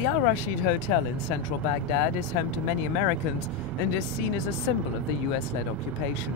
The Al Rasheed Hotel in central Baghdad is home to many Americans and is seen as a symbol of the US led occupation.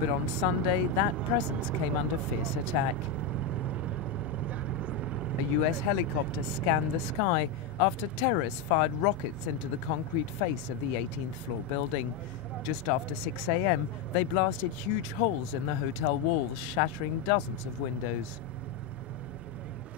But on Sunday, that presence came under fierce attack. A US helicopter scanned the sky after terrorists fired rockets into the concrete face of the 18th floor building. Just after 6 a.m., they blasted huge holes in the hotel walls, shattering dozens of windows.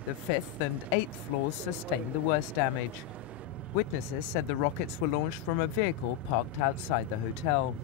The fifth and eighth floors sustained the worst damage. Witnesses said the rockets were launched from a vehicle parked outside the hotel.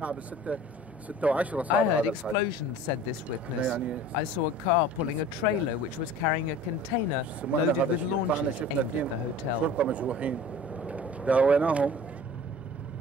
I heard explosions, said this witness. I saw a car pulling a trailer which was carrying a container loaded with launchers aimed at the hotel.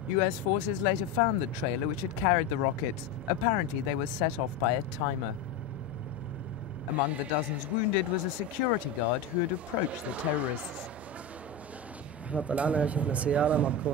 US forces later found the trailer which had carried the rockets. Apparently they were set off by a timer. Among the dozens wounded was a security guard who had approached the terrorists.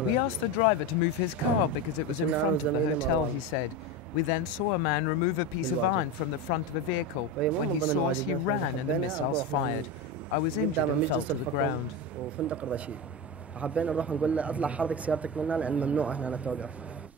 We asked the driver to move his car because it was in front of the hotel, he said. We then saw a man remove a piece of iron from the front of a vehicle. When he saw us, he ran and the missiles fired. I was injured and fell to the ground.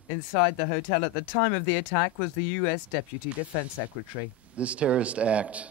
Inside the hotel at the time of the attack was the U.S. Deputy Defense Secretary. This terrorist act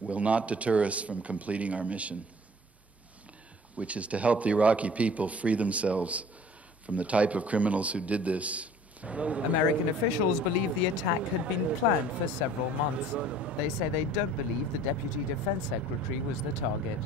will not deter us from completing our mission, which is to help the Iraqi people free themselves from the type of criminals who did this. American officials believe the attack had been planned for several months. They say they don't believe the Deputy Defense Secretary was the target.